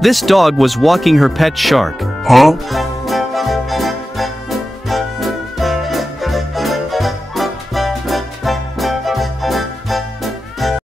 This dog was walking her pet shark. Huh?